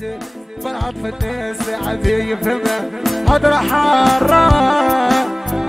بالعطف الناس عبي يفهمه هدرة حارة.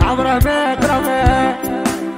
عمره ما كرمه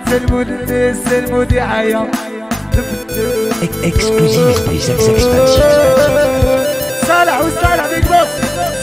سلموا للناس سلموا دعاية صالح وصالح بيك بوس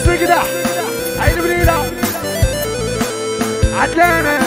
سقدح عين بليلة عدلانة.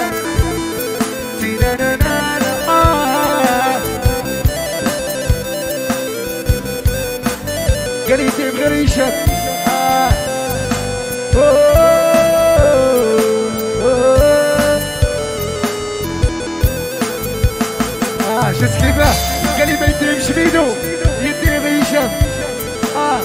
بغريشة آه. شو سكيبه قال لي ما يديمش بيدو. يدي غيشة آه.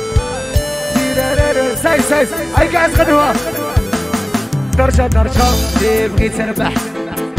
تيرارارا. ساي ساي هاي قاعد غدوة درجة درجة. تبغي تربح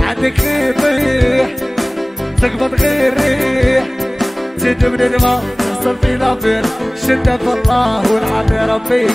عندك غير طيح تقبض غير ريح. زيد من الماء وصل في لافير شدة الله والعافية ربي.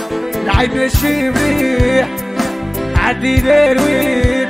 العين ماشي مليح عدي وين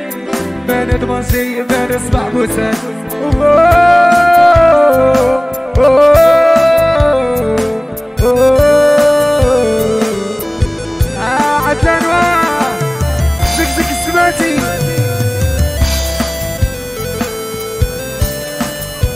ما نضمن شي ما نسمع بوسان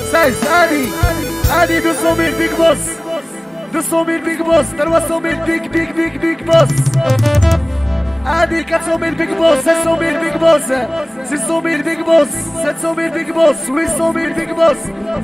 6 ادي ادي 200 ميل بيج بوس 200 ميل بيج بوس 300 ميل بيج بيج بيج بيج بوس ادي 400 ميل بيج بوس 500 ميل بيج بوس 600 ميل بيج بوس 700 ميل بيج بوس 800 ميل بيج بوس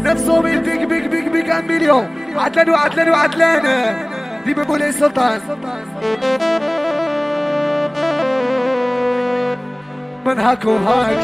900 ميل بيج بيج بيج بيج 1 مليون عدلان وعدلان وعدلان دي بقول سلطان من هاكو هاك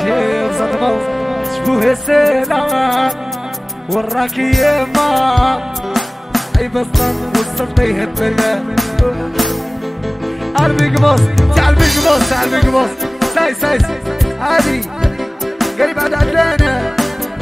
شبوه السلام وراك يما أي بسطن وصلتي الدنيا. البيج بوس تعال بوس تعال بوس. ساي ساي هادي. قريب عند عدلانة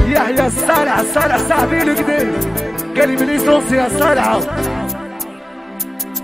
يحيى الصالح الصالح صاحبي له كده قال لي من يصوص يا صالحة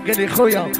قال لي خويا.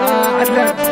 آه عدلان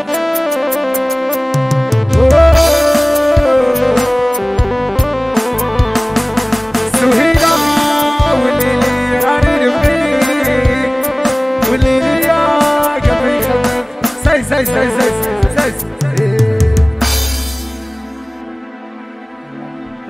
ساي ساي ساي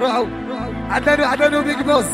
روحوا عدنوا عدنوا بيج بوس.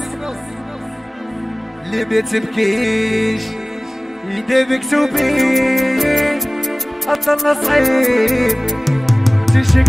اللي ما تبكيش يدي مكتوبين أطلنا صعيب تشكي